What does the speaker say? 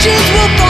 Bridges will fall.